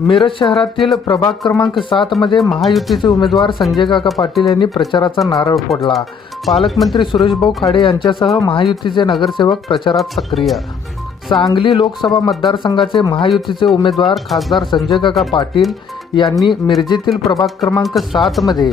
मिरज शहरातील प्रभाग क्रमांक सातमध्ये महायुतीचे उमेदवार संजय काका पाटील यांनी प्रचाराचा नारळ फोडला. पालकमंत्री सुरेशभाऊ खाडे यांच्यासह महायुतीचे नगरसेवक प्रचारात सक्रिय. सांगली लोकसभा मतदारसंघाचे महायुतीचे उमेदवार खासदार संजय काका पाटील यांनी मिरजेतील प्रभाग क्रमांक सातमध्ये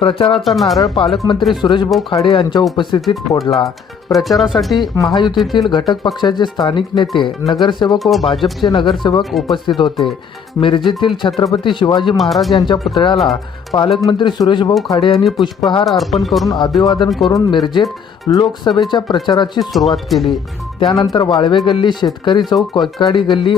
प्रचाराचा नारळ पालकमंत्री सुरेशभाऊ खाडे यांच्या उपस्थितीत फोडला. प्रचारासाठी महायुतीतील घटक पक्षाचे स्थानिक नेते नगरसेवक व भाजपचे नगरसेवक उपस्थित होते. मिरजेतील छत्रपती शिवाजी महाराज यांच्या पुतळ्याला पालकमंत्री सुरेशभाऊ खाडे यांनी पुष्पहार अर्पण करून अभिवादन करून मिरजेत लोकसभेच्या प्रचाराची सुरुवात केली. त्यानंतर वाळवे गल्ली शेतकरी चौक कोयकाडी गल्ली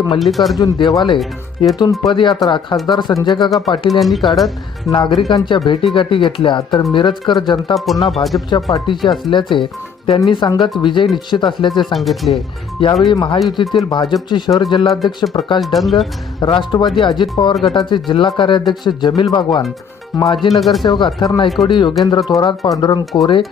मल्लिकार्जुन देवालय येथून पदयात्रा खासदार संजय काका पाटील यांनी काढत नागरिकांच्या भेटीगाठी घेतल्या. तर मिरजकर जनता पुन्हा भाजपच्या पाठीशी असल्याचे त्यांनी सांगत विजय निश्चित असल्याचे सांगितले. यावेळी महायुतीतील भाजपचे शहर जिल्हाध्यक्ष प्रकाश डंग राष्ट्रवादी अजित पवार गटाचे जिल्हा कार्याध्यक्ष जमील बागवान माजी नगरसेवक अथर नायकोडी योगेंद्र थोरात पांडुरंग कोरे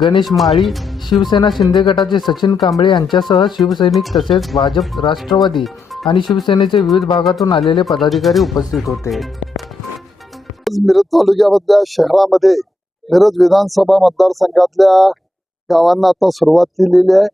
गणेश माळी शिवसेना शिंदे गटाचे सचिन कांबळे यांच्यासह शिवसैनिक तसेच भाजप राष्ट्रवादी आणि शिवसेनेचे विविध भागातून आलेले पदाधिकारी उपस्थित होते. मिरज तालुक्यामधल्या शहरामध्ये मिरज विधानसभा मतदारसंघातल्या गावांना आता सुरुवात केलेली आहे.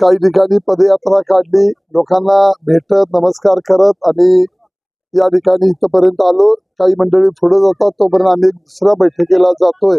काही ठिकाणी पदयात्रा काढली. लोकांना भेटत नमस्कार करत आणि या ठिकाणी इथपर्यंत आलो. काही मंडळी पुढे जातात. तोपर्यंत आम्ही दुसऱ्या बैठकीला जातोय.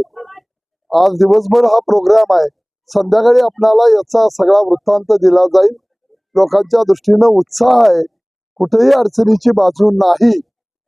आज दिवसभर हा प्रोग्राम आहे. संध्याकाळी आपणाला याचा सगळा वृत्तांत दिला जाईल. लोकांच्या दृष्टीनं उत्साह आहे. कुठेही अडचणीची बाजू नाही.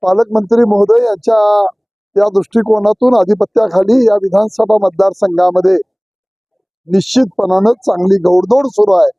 पालकमंत्री महोदय यांच्या या दृष्टिकोनातून आधिपत्याखाली या विधानसभा मतदारसंघामध्ये निश्चितपणानं चांगली गौडदौड सुरू आहे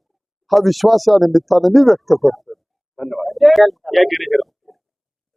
हा विश्वास या निमित्ताने मी व्यक्त करतो धन्यवाद.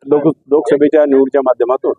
लोक लोकसभेच्या निवडीच्या माध्यमातून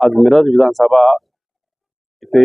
आज मिरज विधानसभा इथे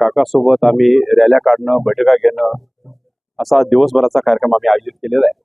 काकासोबत आम्ही रॅल्या काढणं बैठका घेणं असा दिवसभराचा कार्यक्रम आम्ही आयोजित केलेला आहे.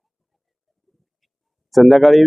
संध्याकाळी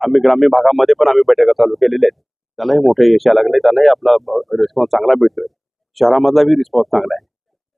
आम्ही ग्रामीण भागामध्ये पण आम्ही बैठका चालू केलेल्या आहेत. त्यालाही मोठे यश यायला लागले त्यांनाही आपला रिस्पॉन्स चांगला मिळतोय. शहरामधला बी रिस्पॉन्स चांगला आहे.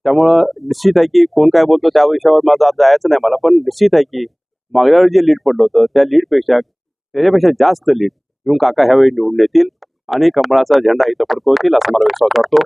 त्यामुळं निश्चित आहे की कोण काय बोलतो त्या विषयावर माझं आज जायचं नाही मला पण निश्चित आहे की मागल्या वेळी जे लीड पडलं होतं त्या लीडपेक्षा त्याच्यापेक्षा जास्त लीड घेऊन काका ह्यावेळी निवडून येतील आणि कमळाचा झेंडा इथं फडकवतील असा मला विश्वास वाटतो.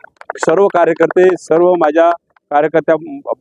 सर्व कार्यकर्ते सर्व माझ्या कार्यकर्त्या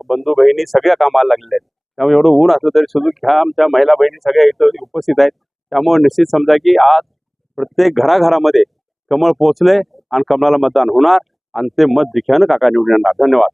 बंधू बहिणी सगळ्या कामाला लागलेल्या आहेत. त्यामुळे एवढं ऊन असलं तरी सुद्धा ह्या आमच्या महिला बहिणी सगळ्या इथं उपस्थित आहेत. त्यामुळे निश्चित समजा की आज प्रत्येक घराघरामध्ये कमळ पोहोचले आणि कमळाला मतदान होणार आणि ते मत दिख्यानं काका निवडून येणार. धन्यवाद.